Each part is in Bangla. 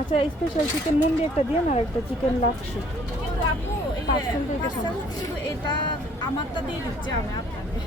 আচ্ছা স্পেশাল চিকেন মুন্ডি একটা দিয়ে আর একটা চিকেন লাক্সি কিন্তু আপু এই যে Parcel দিতে parcel সমস্যা। হচ্ছে শুধু এটা আমারটা দিয়ে দিচ্ছি আমি আপনাকে।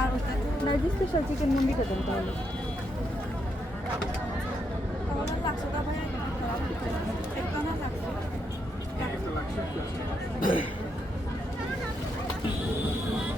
আর না স্পেশাল চিকেন মুন্ডিটা দেন তাহলে।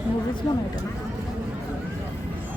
নুডলস মনে হয় এটা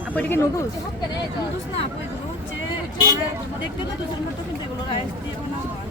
আপু এটা কি নুডলস নুডলস না আপু এগুলো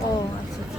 ও আচ্ছা আচ্ছা।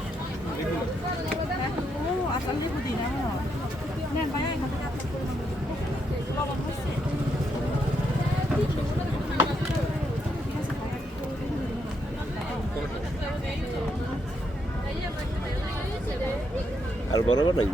আর বরাবর নাই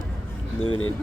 দুই মিনিট।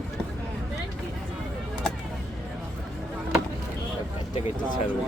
একটা কেটে ছাড়বো।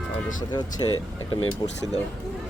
আমাদের সাথে হচ্ছে একটা মেয়ে পড়ছিল।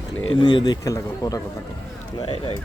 মানে তুমি দেখে লাগো কটা কথা কো না, এরাই।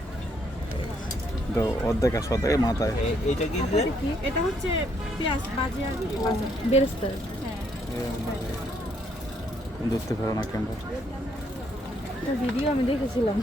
তো অর্ধেক আসো অর্ধেক মাথায়। এ- এইটা কি এটা হচ্ছে পেঁয়াজ ভাজি আর বেরেস্তার। হ্যাঁ। ধরতে পারো না ক্যামেরা ভিডিও আমি দেখেছিলাম।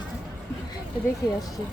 তো দেখে আসছি।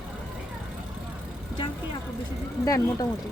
দিন মোটামুটি।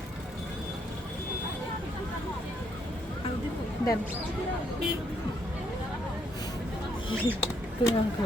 দেন। তুমি আমাকে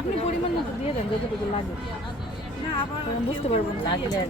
আপনি পরিমাণ মতো দিয়ে দেন যতটুকু লাগে। তখন বুঝতে পারব। লাগলে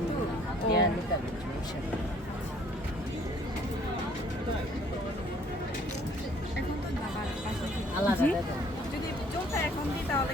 যদি চলতে এখন দিই তাহলে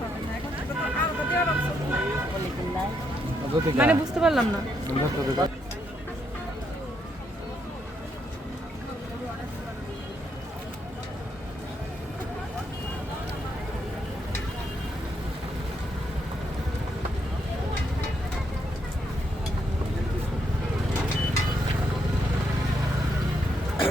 পাবেন না? এখন তো আর দেওয়ার অপশন মানে বুঝতে পারলাম না।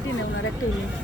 বাটি নেই ওনার একটা ইলিশ